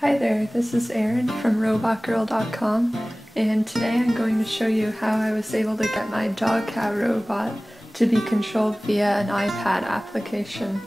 Hi there, this is Erin from robotgrrl.com and today I'm going to show you how I was able to get my dog cow robot to be controlled via an iPad application.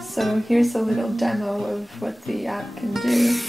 So here's a little demo of what the app can do.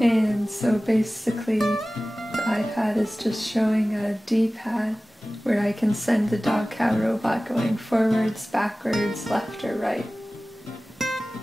And so basically the iPad is just showing a D-pad where I can send the dog cow robot going forwards, backwards, left or right.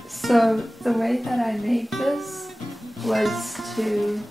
So the way that I made this was to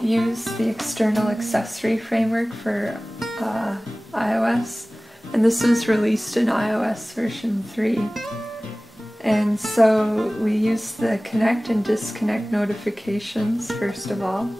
use the external accessory framework for uh, iOS and this was released in iOS version 3. And so we use the connect and disconnect notifications first of all.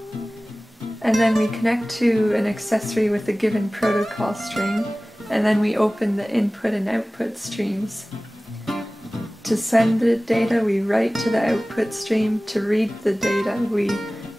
And then we connect to an accessory with a given protocol string, and then we open the input and output streams. To send the data, we write to the output stream. To read the data, we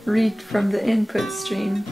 read from the input stream.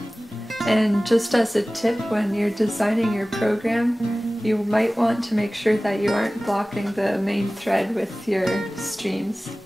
And just as a tip when you're designing your program, you might want to make sure that you aren't blocking the main thread with your streams.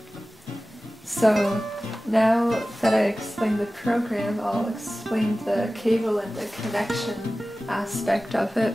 So now that I explained the program, I'll explain the cable and the connection aspect of it.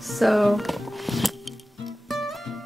So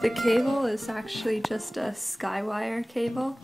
the cable is actually just a Skywire cable,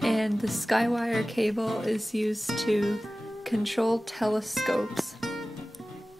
and the Skywire cable is used to control telescopes.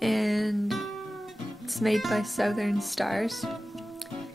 And it's made by Southern Stars.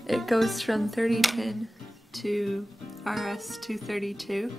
It goes from 30 pin to RS232.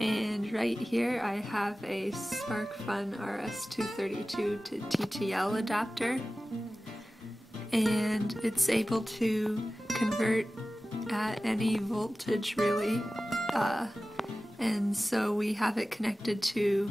And right here I have a SparkFun RS232 to TTL adapter. And it's able to convert at any voltage really. Uh, and so we have it connected to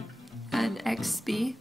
an XBee,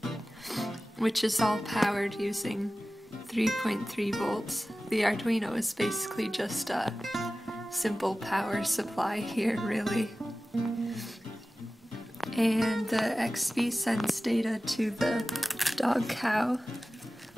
which is all powered using 3.3 volts. The Arduino is basically just a simple power supply here, really. And the XBee sends data to the dog cow,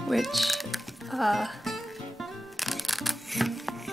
which uh,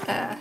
uh,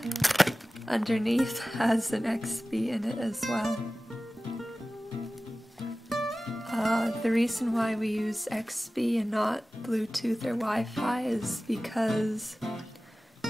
underneath has an XBee in it as well. Uh, the reason why we use XBee and not Bluetooth or Wi-Fi is because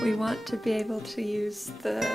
we want to be able to use the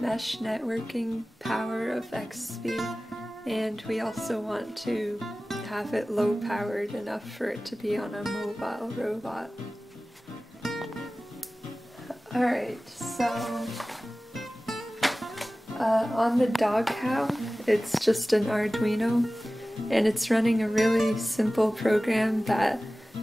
mesh networking power of XBee and we also want to have it low powered enough for it to be on a mobile robot. Alright, so uh, on the dog cow, it's just an Arduino and it's running a really simple program that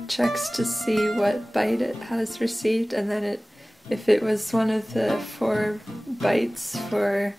checks to see what byte it has received. And then it if it was one of the four bytes for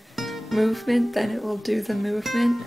movement then it will do the movement.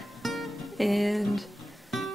And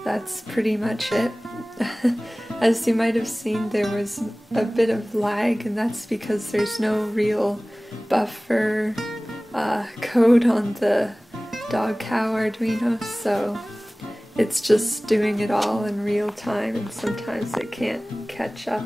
that's pretty much it. As you might have seen there was a bit of lag and that's because there's no real buffer uh, code on the dog cow Arduino. So it's just doing it all in real time and sometimes it can't catch up.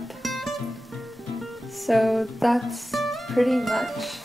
So that's pretty much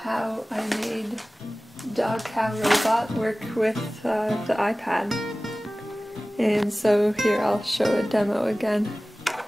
how I made Dog Cow Robot work with uh, the iPad. And so here I'll show a demo again.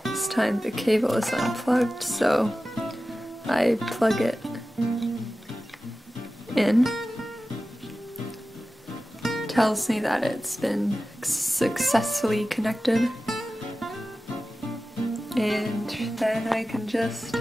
This time the cable is unplugged so I plug it in tells me that it's been successfully connected. And then I can just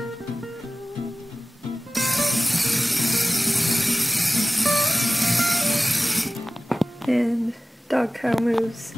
and dog cow moves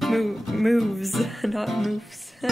move moves not moves.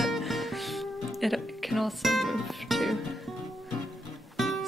It can also move too.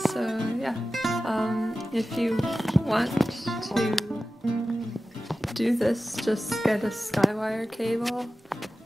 So yeah. Um, if you want to do this, just get a Skywire cable,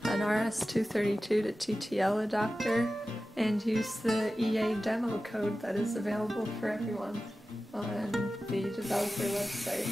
an RS-232 to TTL adapter, and use the EA demo code that is available for everyone on the developer website.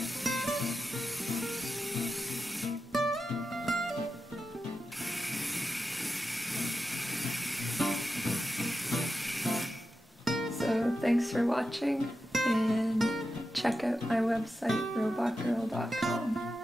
So thanks for watching and check out my website robotgrrl.com.